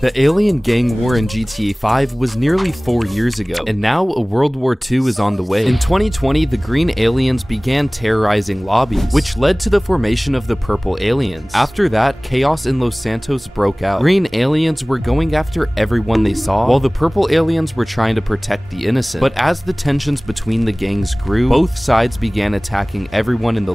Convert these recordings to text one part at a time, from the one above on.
The alien gang war in GTA 5 was nearly 4 years ago, and now a World War II is on the way. In 2020, the green aliens began terrorizing lobbies, which led to the formation of the purple aliens. After that, chaos in Los Santos broke out. Green aliens were going after everyone they saw, while the purple aliens were trying to protect the innocent. But as the tensions between the gangs grew, both sides began attacking everyone in the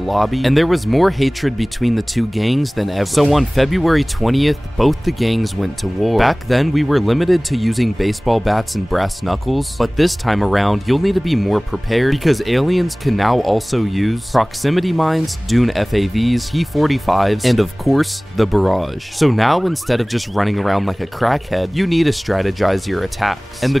lobby, and there was more hatred between the two gangs than ever. So on February 20th, both the gangs went to war. Back then, we were limited to using baseball bats and brass knuckles, but this time around, you'll need to be more prepared because aliens can now also use proximity mines, Dune FAVs, T-45s, and of course, the barrage. So now, instead of just running around like a crackhead, you need to strategize your attacks. And the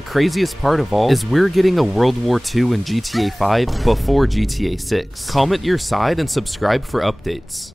craziest part of all is we're getting a World War II in GTA 5 before GTA 6. Comment your side and subscribe for updates.